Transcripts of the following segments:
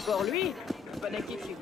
Encore lui. Pas d'inquiétude,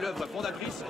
l'œuvre fondatrice.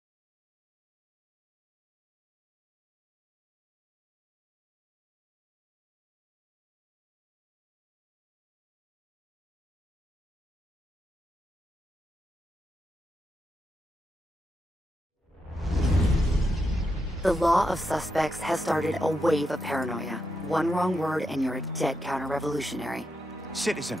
The law of suspects has started a wave of paranoia. One wrong word and you're a dead counter-revolutionary. Citizen,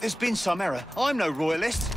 there's been some error. I'm no royalist.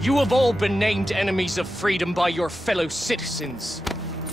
You have all been named enemies of freedom by your fellow citizens.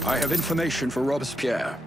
I have information for Robespierre.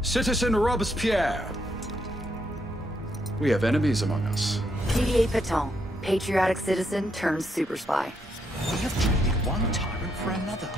Citizen Robespierre! We have enemies among us. Didier Paton, patriotic citizen turned super spy. We have traded one tyrant for another.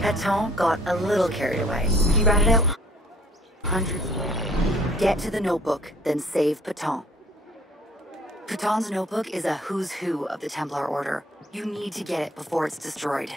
Paton got a little carried away. He ratted out hundreds. Get to the notebook, then save Paton. Paton's notebook is a who's who of the Templar Order. You need to get it before it's destroyed.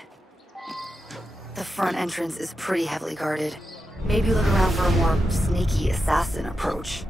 The front entrance is pretty heavily guarded. Maybe look around for a more sneaky assassin approach.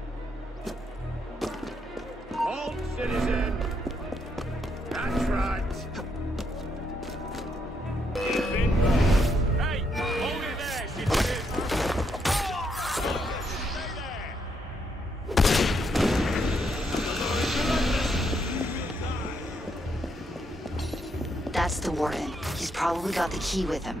The warden. He's probably got the key with him.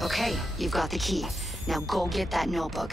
Okay, you've got the key. Now go get that notebook.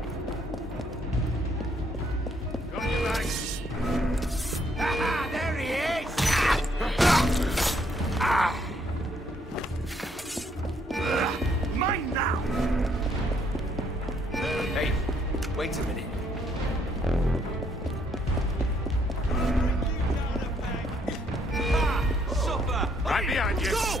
Right behind you! Go!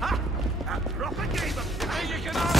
Ha! A proper game of... Hey, you can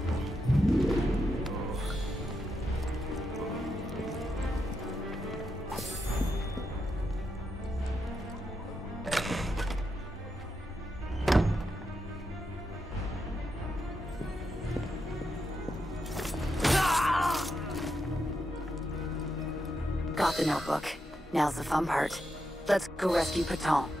Got the notebook. Now's the fun part. Let's go rescue Paton.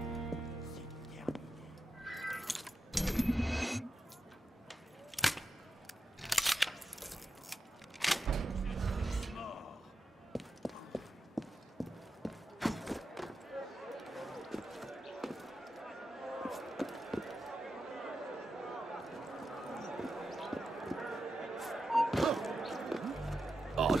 Odd.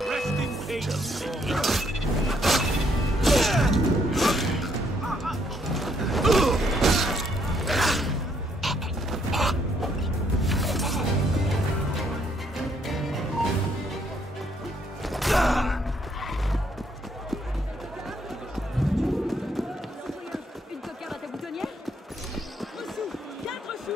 Rest in peace.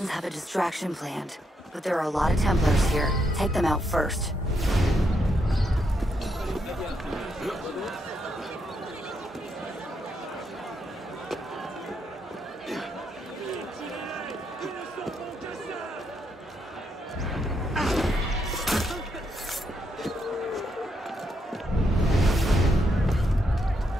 Assassins have a distraction planned, but there are a lot of Templars here. Take them out first.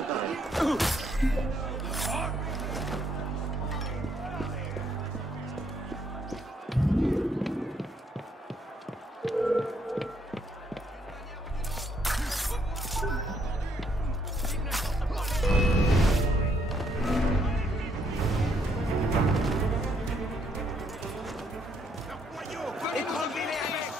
about it.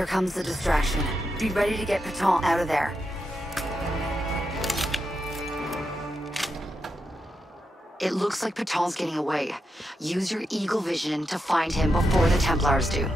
Here comes the distraction. Be ready to get Paton out of there. It looks like Paton's getting away. Use your eagle vision to find him before the Templars do.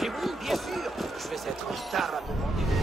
Mais oui, bien sûr Je vais être en retard à mon rendez-vous.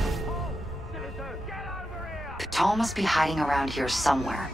Paton must be hiding around here somewhere.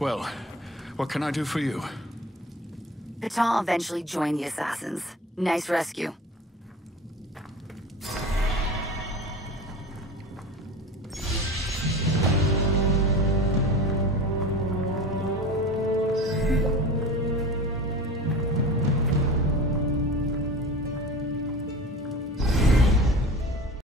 Well, what can I do for you? Paton eventually joined the assassins. Nice rescue.